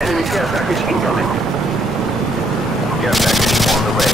Enemy care package incoming. Care package on the way.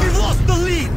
We've lost the lead!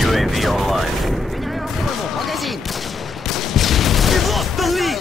UAV online. We've lost the lead!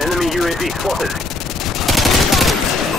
Enemy UAV spotted.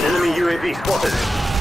Enemy UAV spotted.